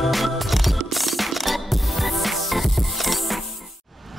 Thank you.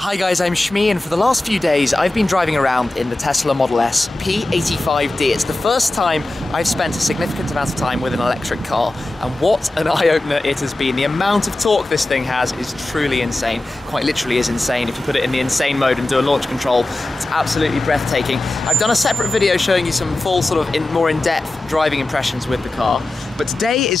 Hi guys, I'm Shmee and for the last few days I've been driving around in the Tesla Model S P85D. It's the first time I've spent a significant amount of time with an electric car and what an eye-opener it has been. The amount of torque this thing has is truly insane. Quite literally is insane. If you put it in the insane mode and do a launch control, it's absolutely breathtaking. I've done a separate video showing you some full sort of in, more in-depth driving impressions with the car, but today is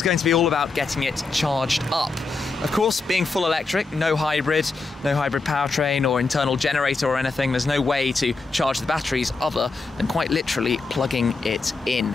going to be all about getting it charged up. Of course, being full electric, no hybrid, no hybrid powertrain or internal generator or anything, there's no way to charge the batteries other than quite literally plugging it in.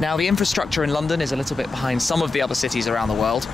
Now, the infrastructure in London is a little bit behind some of the other cities around the world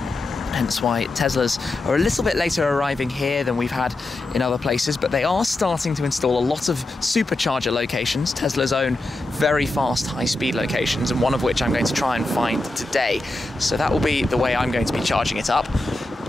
hence why Teslas are a little bit later arriving here than we've had in other places, but they are starting to install a lot of supercharger locations, Tesla's own very fast high-speed locations, and one of which I'm going to try and find today. So that will be the way I'm going to be charging it up.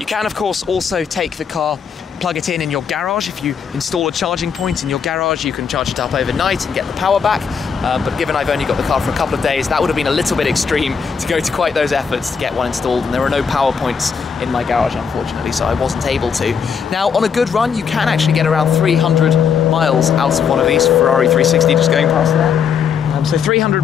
You can, of course, also take the car plug it in in your garage. If you install a charging point in your garage, you can charge it up overnight and get the power back. Um, but given I've only got the car for a couple of days, that would have been a little bit extreme to go to quite those efforts to get one installed. And there are no power points in my garage, unfortunately, so I wasn't able to. Now, on a good run, you can actually get around 300 miles out of one of these Ferrari 360 just going past there. Um, so 300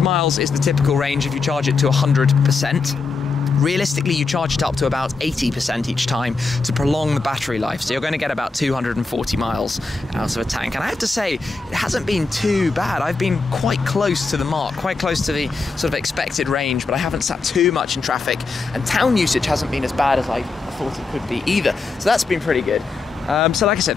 miles is the typical range if you charge it to 100%. Realistically, you charge it up to about 80% each time to prolong the battery life. So you're going to get about 240 miles out of a tank. And I have to say, it hasn't been too bad. I've been quite close to the mark, quite close to the sort of expected range, but I haven't sat too much in traffic. And town usage hasn't been as bad as I thought it could be either. So that's been pretty good. Um, so like I said,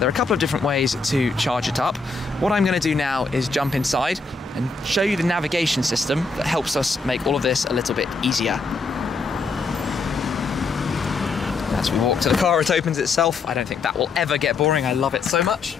there are a couple of different ways to charge it up. What I'm going to do now is jump inside and show you the navigation system that helps us make all of this a little bit easier. As we walk to the car, it opens itself. I don't think that will ever get boring. I love it so much.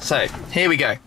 So, here we go. A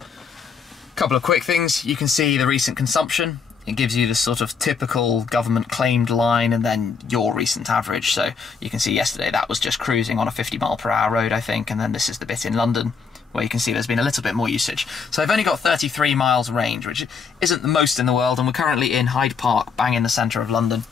couple of quick things. You can see the recent consumption. It gives you the sort of typical government claimed line and then your recent average. So you can see yesterday that was just cruising on a 50 mile per hour road, I think, and then this is the bit in London where you can see there's been a little bit more usage. So I've only got 33 miles range, which isn't the most in the world, and we're currently in Hyde Park, bang in the centre of London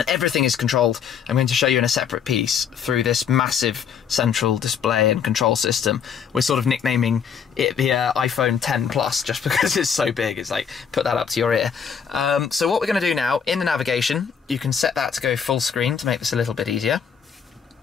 and everything is controlled. I'm going to show you in a separate piece through this massive central display and control system. We're sort of nicknaming it the uh, iPhone 10 Plus just because it's so big. It's like, put that up to your ear. Um, so what we're going to do now, in the navigation, you can set that to go full screen to make this a little bit easier.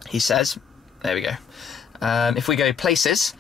He says, there we go. Um, if we go places,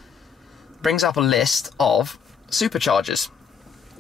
brings up a list of superchargers.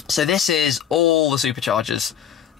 So this is all the superchargers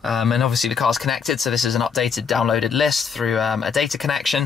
um, and obviously the car's connected, so this is an updated downloaded list through um, a data connection.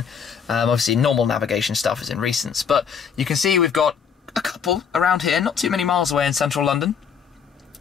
Um, obviously normal navigation stuff is in recents, but you can see we've got a couple around here, not too many miles away in central London.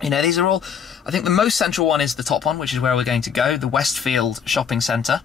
You know, these are all, I think the most central one is the top one, which is where we're going to go, the Westfield Shopping Centre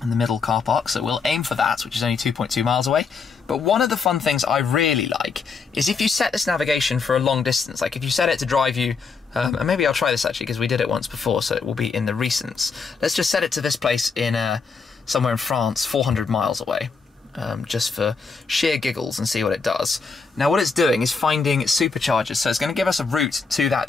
and the middle car park, so we'll aim for that, which is only 2.2 miles away. But one of the fun things I really like is if you set this navigation for a long distance, like if you set it to drive you, um, and maybe I'll try this actually because we did it once before, so it will be in the recents. Let's just set it to this place in uh, somewhere in France, 400 miles away. Um, just for sheer giggles and see what it does. Now what it's doing is finding superchargers, so it's going to give us a route to that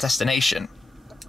destination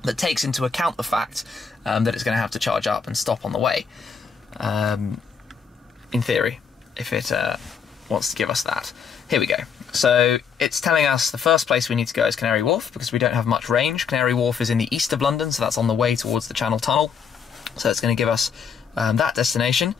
that takes into account the fact um, that it's going to have to charge up and stop on the way. Um, in theory, if it uh, wants to give us that. Here we go. So it's telling us the first place we need to go is Canary Wharf because we don't have much range. Canary Wharf is in the east of London, so that's on the way towards the Channel Tunnel. So it's going to give us um, that destination,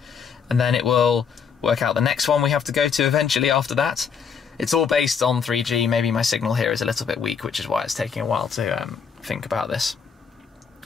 and then it will work out the next one we have to go to eventually after that. It's all based on 3G. Maybe my signal here is a little bit weak, which is why it's taking a while to um, think about this.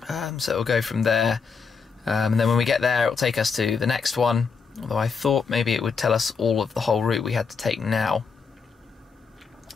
Um, so it'll go from there, um, and then when we get there, it'll take us to the next one, Although I thought maybe it would tell us all of the whole route we had to take now.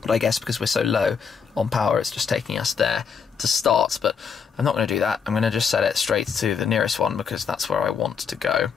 But I guess because we're so low on power, it's just taking us there to start. But I'm not going to do that. I'm going to just set it straight to the nearest one because that's where I want to go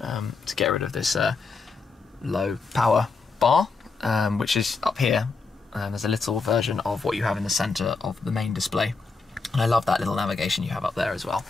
um, to get rid of this uh, low power bar, um, which is up here. And there's a little version of what you have in the center of the main display. And I love that little navigation you have up there as well.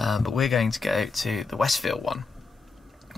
Um, but we're going to go to the Westfield one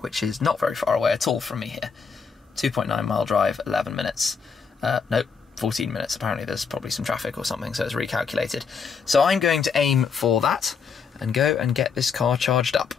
which is not very far away at all from me here. 2.9 mile drive, 11 minutes. Uh, nope, 14 minutes. Apparently, there's probably some traffic or something, so it's recalculated. So I'm going to aim for that and go and get this car charged up.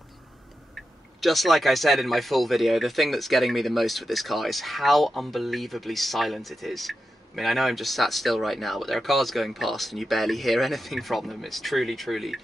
Just like I said in my full video, the thing that's getting me the most with this car is how unbelievably silent it is. I mean, I know I'm just sat still right now, but there are cars going past and you barely hear anything from them. It's truly, truly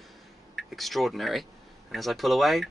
extraordinary. And as I pull away,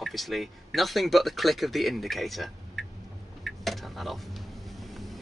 obviously, nothing but the click of the indicator. Turn that off.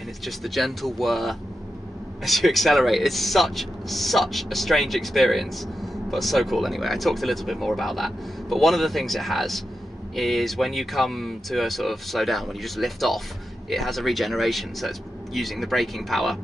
And it's just the gentle whir as you accelerate. It's such, such a strange experience, but so cool anyway. I talked a little bit more about that. But one of the things it has is when you come to a sort of slow down, when you just lift off, it has a regeneration, so it's using the braking power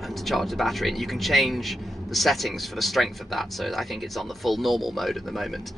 and to charge the battery. And you can change the settings for the strength of that. So I think it's on the full normal mode at the moment.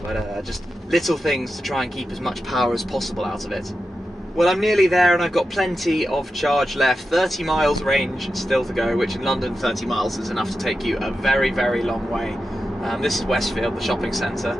But uh, just little things to try and keep as much power as possible out of it. Well, I'm nearly there and I've got plenty of charge left. 30 miles range still to go, which in London 30 miles is enough to take you a very, very long way. Um, this is Westfield, the shopping centre,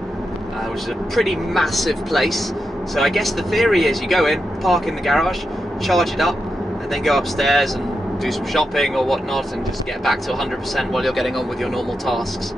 uh, which is a pretty massive place. So I guess the theory is you go in, park in the garage, charge it up, and then go upstairs and do some shopping or whatnot and just get back to 100% while you're getting on with your normal tasks.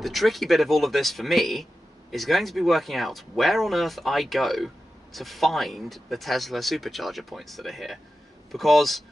The tricky bit of all of this for me is going to be working out where on earth I go to find the Tesla supercharger points that are here because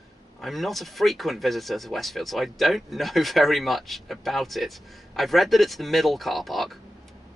I'm not a frequent visitor to Westfield, so I don't know very much about it. I've read that it's the middle car park,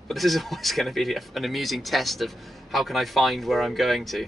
but this is always going to be an amusing test of how can I find where I'm going to.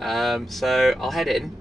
Um, so I'll head in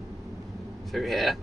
through here,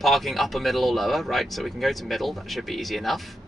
parking upper, middle, or lower, right? So we can go to middle, that should be easy enough.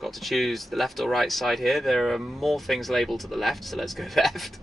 Got to choose the left or right side here. There are more things labelled to the left, so let's go left.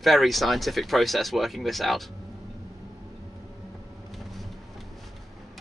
Very scientific process working this out.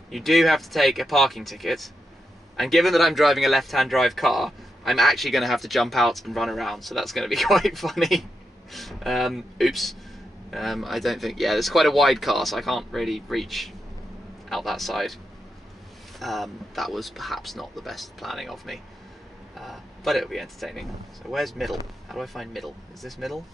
You do have to take a parking ticket, and given that I'm driving a left-hand drive car, I'm actually going to have to jump out and run around, so that's going to be quite funny. Um, oops. Um, I don't think, yeah, it's quite a wide car, so I can't really reach out that side um, that was perhaps not the best planning of me. Uh, but it'll be entertaining. So where's middle? How do I find middle? Is this middle?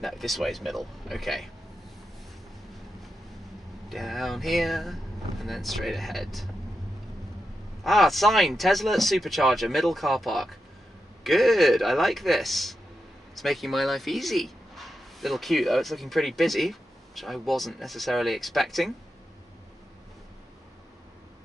No, this way is middle. Okay. Down here, and then straight ahead. Ah, sign! Tesla Supercharger, middle car park. Good, I like this. It's making my life easy. Little cute though, it's looking pretty busy, which I wasn't necessarily expecting.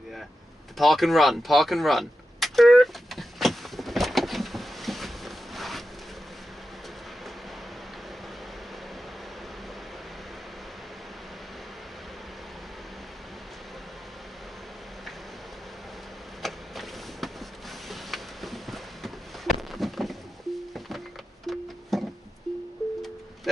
Yeah. The park and run, park and run.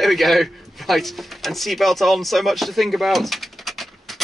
There we go. Right, and seatbelt on, so much to think about.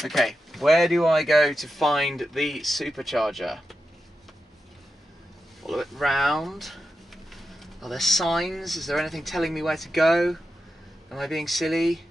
Okay, where do I go to find the supercharger? Follow it round. Are there signs? Is there anything telling me where to go? Am I being silly?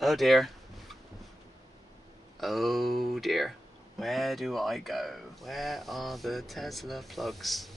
Oh dear. Oh dear. Where do I go? Where are the Tesla plugs?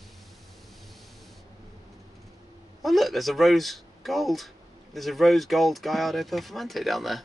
Oh look, there's a rose gold. There's a rose gold Gallardo Performante down there.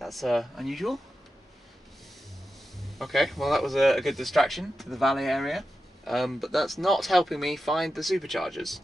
That's uh, unusual. Okay, well that was a, a good distraction to the valley area, um, but that's not helping me find the superchargers.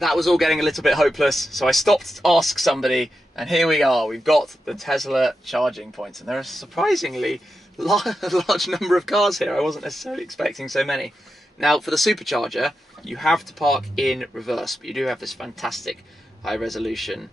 That was all getting a little bit hopeless, so I stopped to ask somebody, and here we are. We've got the Tesla charging points, and there are surprisingly a large number of cars here. I wasn't necessarily expecting so many. Now, for the supercharger, you have to park in reverse, but you do have this fantastic high resolution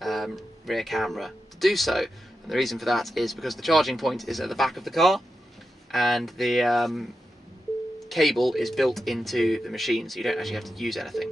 um, rear camera to do so. And the reason for that is because the charging point is at the back of the car, and the um, cable is built into the machine so you don't actually have to use anything.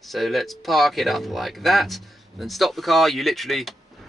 So let's park it up like that, then stop the car, you literally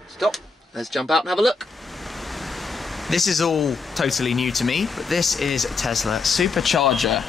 stop, let's jump out and have a look. This is all totally new to me, but this is a Tesla Supercharger.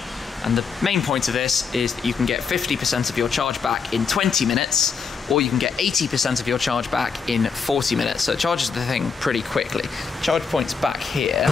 And the main point of this is that you can get 50% of your charge back in 20 minutes, or you can get 80% of your charge back in 40 minutes. So it charges the thing pretty quickly. Charge points back here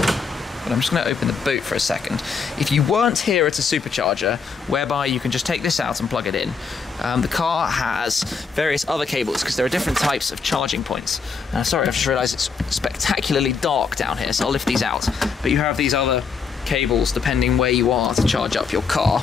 but I'm just going to open the boot for a second. If you weren't here at a supercharger, whereby you can just take this out and plug it in, um, the car has various other cables because there are different types of charging points. Uh, sorry, I've just realised it's spectacularly dark down here, so I'll lift these out. But you have these other cables depending where you are to charge up your car,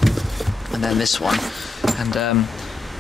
and then this one. And um,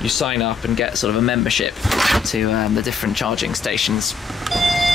you sign up and get sort of a membership to um, the different charging stations.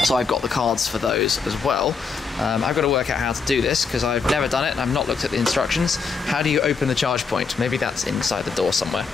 So I've got the cards for those as well. Um, I've got to work out how to do this because I've never done it I've not looked at the instructions. How do you open the charge point? Maybe that's inside the door somewhere.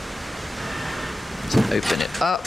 So open it up.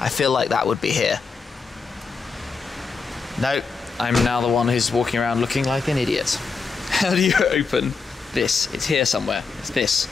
I feel like that would be here. No, I'm now the one who's walking around looking like an idiot. How do you open this? It's here somewhere. It's this.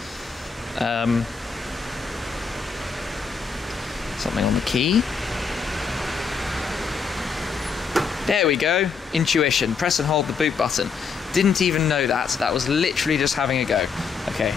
Um, something on the key. There we go. Intuition. Press and hold the boot button. Didn't even know that. That was literally just having a go. Okay.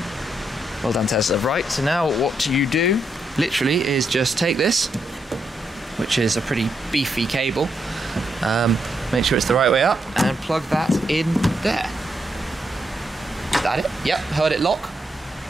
Well done, Tesla. Right, so now what do you do, literally, is just take this, which is a pretty beefy cable, um, make sure it's the right way up, and plug that in there. That it? Yep, heard it lock.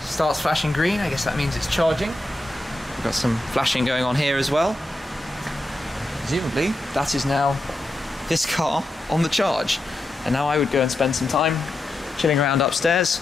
Starts flashing green, I guess that means it's charging. We've got some flashing going on here as well. Presumably, that is now this car on the charge. And now I would go and spend some time chilling around upstairs,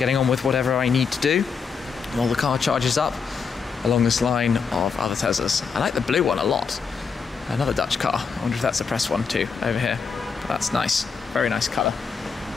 getting on with whatever I need to do while the car charges up along this line of other Teslas. I like the blue one a lot. Another Dutch car. I wonder if that's a press one too, over here. That's nice. Very nice colour.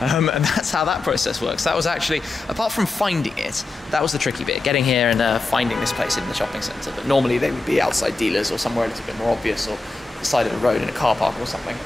Um, and that's how that process works. That was actually, apart from finding it, that was the tricky bit, getting here and uh, finding this place in the shopping centre. But normally they would be outside dealers or somewhere a little bit more obvious or the side of the road in a car park or something.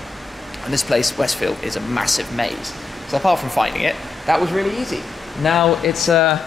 And this place, Westfield, is a massive maze. So apart from finding it, that was really easy. Now it's uh,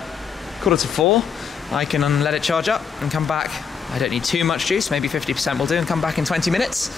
quarter to four. I can let it charge up and come back. I don't need too much juice, maybe 50% will do, and come back in 20 minutes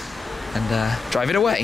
and uh, drive it away.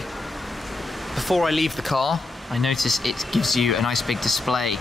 Before I leave the car, I notice it gives you a nice big display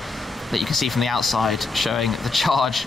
that you can see from the outside showing the charge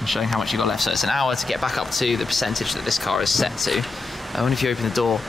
and showing how much you've got left. So it's an hour to get back up to the percentage that this car is set to. Uh, and if you open the door,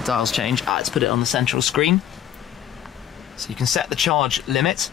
the dials change. Ah, let's put it on the central screen. So you can set the charge limit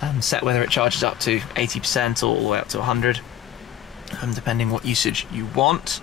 and set whether it charges up to 80% or all the way up to 100, um, depending what usage you want.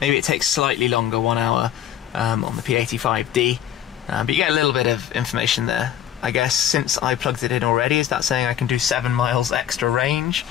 Maybe it takes slightly longer, one hour um, on the P85D, uh, but you get a little bit of information there. I guess since I plugged it in already, is that saying I can do seven miles extra range?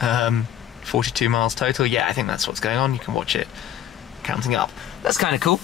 Um, 42 miles total. Yeah, I think that's what's going on. You can watch it counting up. That's kind of cool.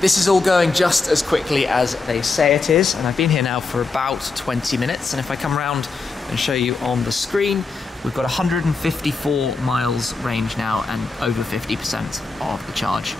This is all going just as quickly as they say it is, and I've been here now for about 20 minutes. And if I come around and show you on the screen, we've got 154 miles range now, and over 50% of the charge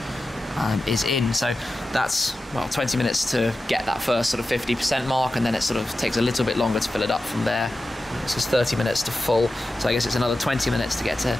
um, is in. So that's well 20 minutes to get that first sort of 50% mark, and then it sort of takes a little bit longer to fill it up from there. This is 30 minutes to full, so I guess it's another 20 minutes to get to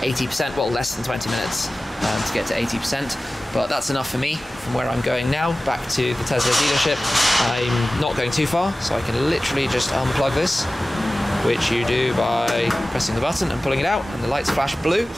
80%. Well, less than 20 minutes um, to get to 80%, but that's enough for me from where I'm going now back to the Tesla dealership. I'm not going too far, so I can literally just unplug this, which you do by pressing the button and pulling it out, and the lights flash blue.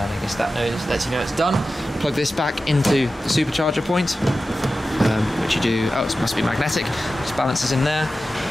And I guess that knows, lets you know it's done. Plug this back into the supercharger point, um, which you do. Oh, it must be magnetic. Just balances in there.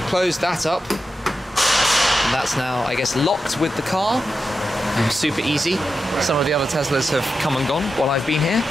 Close that up, and that's now, I guess, locked with the car. Um, super easy. Some of the other Teslas have come and gone while I've been here.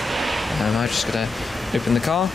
And I'm just gonna open the car.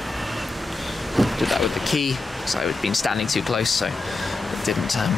Did that with the key, so I'd been standing too close, so it didn't um,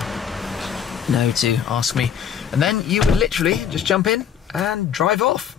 know to ask me. And then you would literally just jump in and drive off.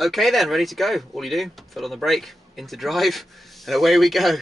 Okay then, ready to go. All you do, foot on the brake, into drive, and away we go.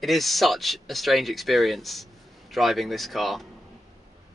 It is such a strange experience driving this car.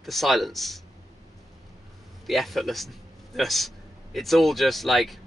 The silence, the effortlessness. It's all just like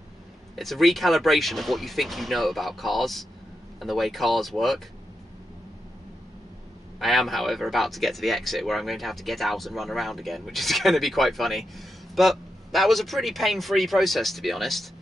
it's a recalibration of what you think you know about cars and the way cars work. I am, however, about to get to the exit where I'm going to have to get out and run around again, which is going to be quite funny. But that was a pretty pain-free process, to be honest.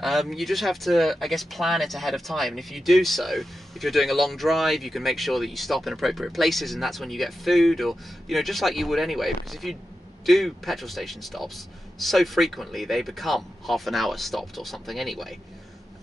Um, you just have to, I guess, plan it ahead of time. And if you do so, if you're doing a long drive, you can make sure that you stop in appropriate places, and that's when you get food, or you know, just like you would anyway. Because if you do petrol station stops so frequently, they become half an hour stopped or something anyway.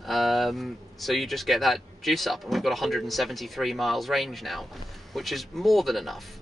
Um, so you just get that juice up, and we've got 173 miles range now, which is more than enough.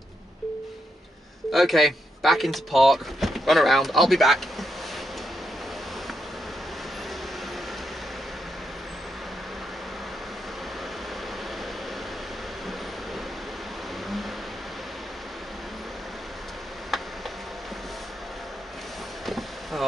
Okay, back into park, run around. I'll be back.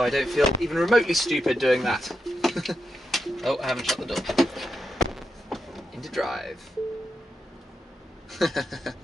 I don't feel even remotely stupid doing that. oh, I haven't shut the door. Into drive.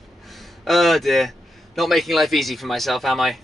oh dear. Not making life easy for myself, am I?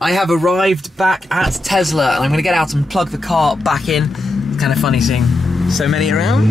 I have arrived back at Tesla and I'm going to get out and plug the car back in. It's kind of funny seeing so many around.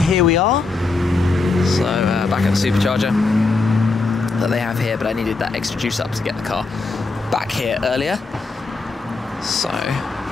Here we are. So, uh, back at the supercharger that they have here, but I needed that extra juice up to get the car back here earlier. So,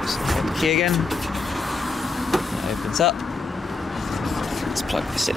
just hold the key again. It opens up. Let's plug this in.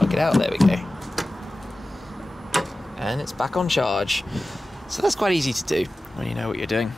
Work it out, there we go. And it's back on charge. So that's quite easy to do when you know what you're doing.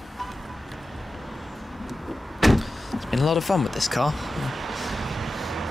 It's been a lot of fun with this car.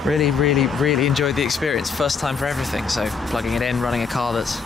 Really, really, really enjoyed the experience. First time for everything. So plugging it in, running a car that's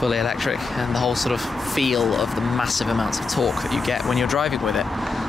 fully electric, and the whole sort of feel of the massive amounts of torque that you get when you're driving with it.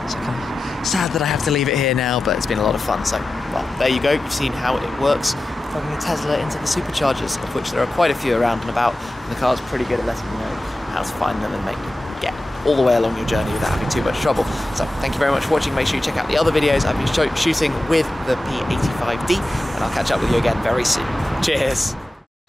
So kind of sad that I have to leave it here now, but it's been a lot of fun. So, well, there you go. You've seen how it works. Plugging a Tesla into the superchargers, of which there are quite a few around and about. And the car's pretty good at letting you know how to find them and make you get all the way along your journey without having too much trouble. So thank you very much for watching. Make sure you check out the other videos I've been sh shooting with the P85D, and I'll catch up with you again very soon. Cheers!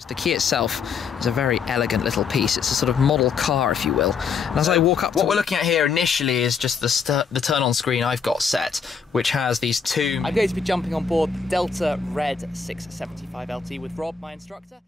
The key itself is a very elegant little piece. It's a sort of model car, if you will. And as I walk up, what we're looking at here initially is just the the turn-on screen I've got set, which has these two. I'm going to be jumping on board the Delta Red 675 LT with Rob, my instructor.